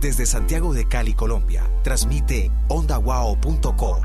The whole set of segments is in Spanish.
Desde Santiago de Cali, Colombia, transmite ondawao.co,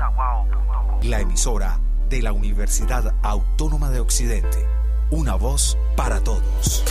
la emisora de la Universidad Autónoma de Occidente. Una voz para todos.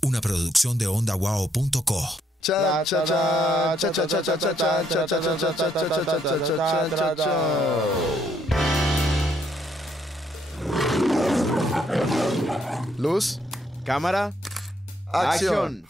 Una producción de ondawao.co. Luz, cámara, acción.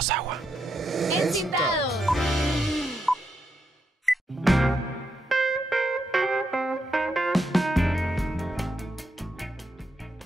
Kurosawa. Encintados.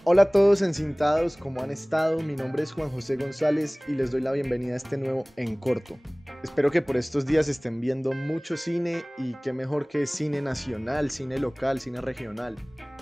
Hola a todos encintados, ¿cómo han estado? Mi nombre es Juan José González y les doy la bienvenida a este nuevo En Corto. Espero que por estos días estén viendo mucho cine y qué mejor que cine nacional, cine local, cine regional.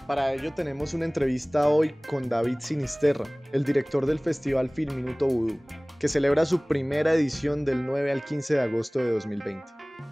Para ello tenemos una entrevista hoy con David Sinisterra, el director del Festival Film Minuto Voodoo, que celebra su primera edición del 9 al 15 de agosto de 2020.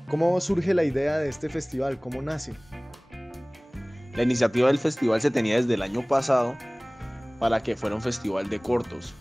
¿Cómo surge la idea de este festival? ¿Cómo nace? La iniciativa del festival se tenía desde el año pasado para que fuera un festival de cortos.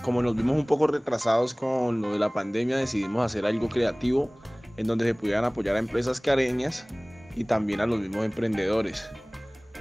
Como nos vimos un poco retrasados con lo de la pandemia, decidimos hacer algo creativo en donde se pudieran apoyar a empresas careñas y también a los mismos emprendedores,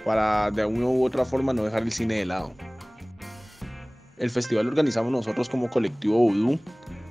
para de una u otra forma no dejar el cine de lado. El festival lo organizamos nosotros como colectivo Voodoo,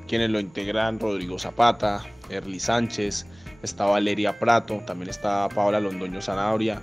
quienes lo integran Rodrigo Zapata, Erly Sánchez, está Valeria Prato, también está Paola Londoño Zanabria,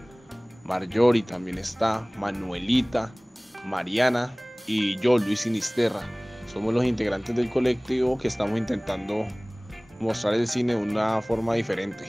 Marjorie también está, Manuelita, Mariana y yo, Luis Sinisterra. Somos los integrantes del colectivo que estamos intentando mostrar el cine de una forma diferente.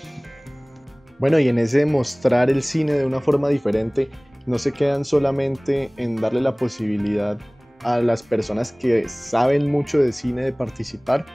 Bueno, y en ese mostrar el cine de una forma diferente, no se quedan solamente en darle la posibilidad a las personas que saben mucho de cine de participar,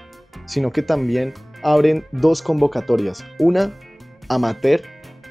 sino que también abren dos convocatorias. Una amateur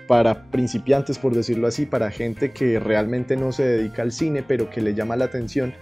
para principiantes, por decirlo así, para gente que realmente no se dedica al cine, pero que le llama la atención.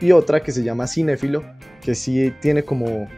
Y otra que se llama cinéfilo, que sí tiene como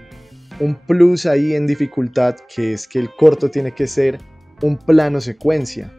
un plus ahí en dificultad, que es que el corto tiene que ser un plano secuencia.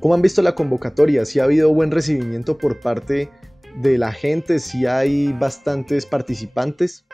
¿Cómo han visto la convocatoria? ¿Si ha habido buen recibimiento por parte de la gente? ¿Si hay bastantes participantes?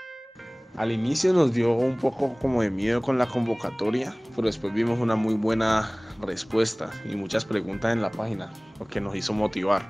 Al inicio nos dio un poco como de miedo con la convocatoria, pero después vimos una muy buena respuesta y muchas preguntas en la página, lo que nos hizo motivar.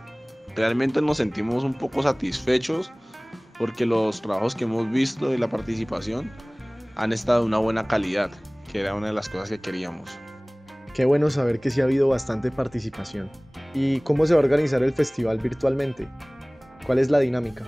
Realmente nos sentimos un poco satisfechos porque los trabajos que hemos visto de la participación han estado de una buena calidad, que era una de las cosas que queríamos. Qué bueno saber que sí ha habido bastante participación. ¿Y cómo se va a organizar el festival virtualmente? ¿Cuál es la dinámica?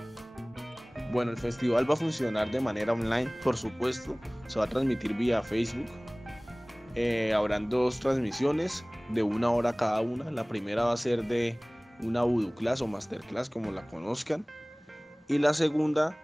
Bueno, el festival va a funcionar de manera online, por supuesto. Se va a transmitir vía Facebook. Eh, habrán dos transmisiones de una hora cada una. La primera va a ser de una voodoo class o masterclass, como la conozcan. Y la segunda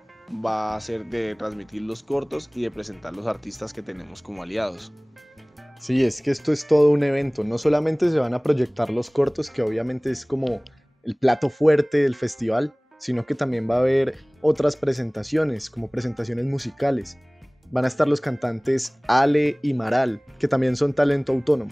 va a ser de transmitir los cortos y de presentar los artistas que tenemos como aliados. Sí, es que esto es todo un evento. No solamente se van a proyectar los cortos, que obviamente es como el plato fuerte del festival, sino que también va a haber otras presentaciones, como presentaciones musicales. Van a estar los cantantes Ale y Maral, que también son talento autónomo.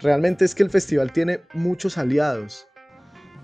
Realmente es que el festival tiene muchos aliados.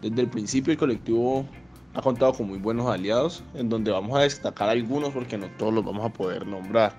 Desde el principio el colectivo ha contado con muy buenos aliados, en donde vamos a destacar algunos porque no todos los vamos a poder nombrar,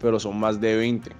pero son más de 20.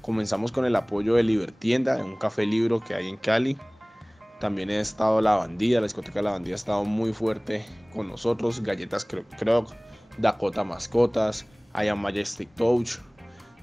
Comenzamos con el apoyo de Libertienda, un café libro que hay en Cali, también ha estado la bandilla, la discoteca la bandilla ha estado muy fuerte con nosotros. Galletas Croc, Dakota Mascotas, Aya Majestic Touch.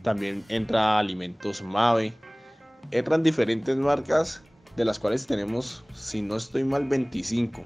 También entra Alimentos Mave. Entran diferentes marcas de las cuales tenemos, si no estoy mal, 25.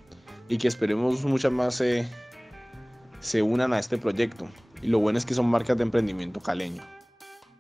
Y que esperemos muchas más se, se unan a este proyecto. Y lo bueno es que son marcas de emprendimiento caleño.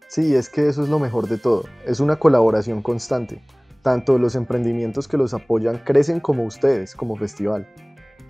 Sí, es que eso es lo mejor de todo. Es una colaboración constante tanto los emprendimientos que los apoyan crecen como ustedes, como festival.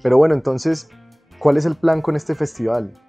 Pero bueno, entonces, ¿cuál es el plan con este festival?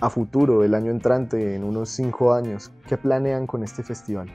A futuro, el año entrante, en unos cinco años, ¿qué planean con este festival?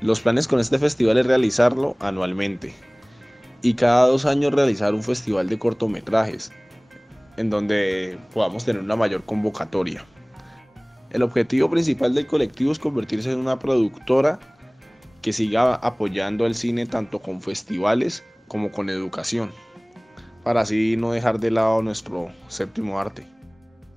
Los planes con este festival es realizarlo anualmente y cada dos años realizar un festival de cortometrajes en donde podamos tener una mayor convocatoria. El objetivo principal del colectivo es convertirse en una productora que siga apoyando el cine tanto con festivales como con educación. para así no dejar de lado nuestro séptimo arte.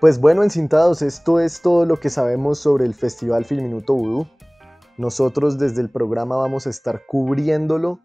Pues bueno, encintados, esto es todo lo que sabemos sobre el Festival Filminuto Vudú. Nosotros desde el programa vamos a estar cubriéndolo.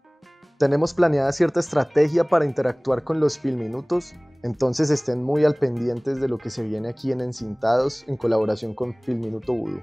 Tenemos planeada cierta estrategia para interactuar con los Filminutos, entonces estén muy al pendientes de lo que se viene aquí en Encintados en colaboración con Filminuto Vudú.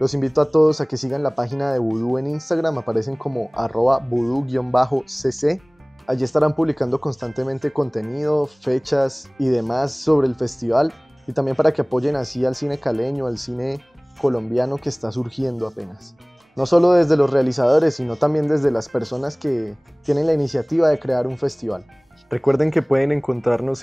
Los invito a todos a que sigan la página de Voodoo en Instagram, aparecen como arroba voodoo-cc. Allí estarán publicando constantemente contenido, fechas y demás sobre el festival y también para que apoyen así al cine caleño, al cine colombiano que está surgiendo apenas. No solo desde los realizadores, sino también desde las personas que tienen la iniciativa de crear un festival. Recuerden que pueden encontrarnos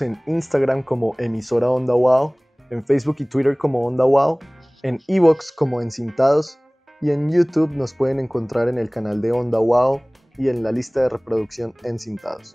en Instagram como emisora Onda Wow, en Facebook y Twitter como Onda Wow en Evox como Encintados y en YouTube nos pueden encontrar en el canal de Onda Wow y en la lista de reproducción Encintados.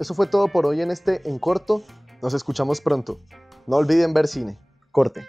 Eso fue todo por hoy en este En Corto. Nos escuchamos pronto. No olviden ver cine. Corte.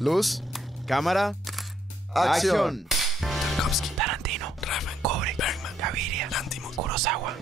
Luz, cámara, acción. Kurosawa.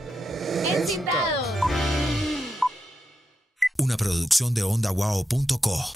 Encintados. Una producción de ondawao.co.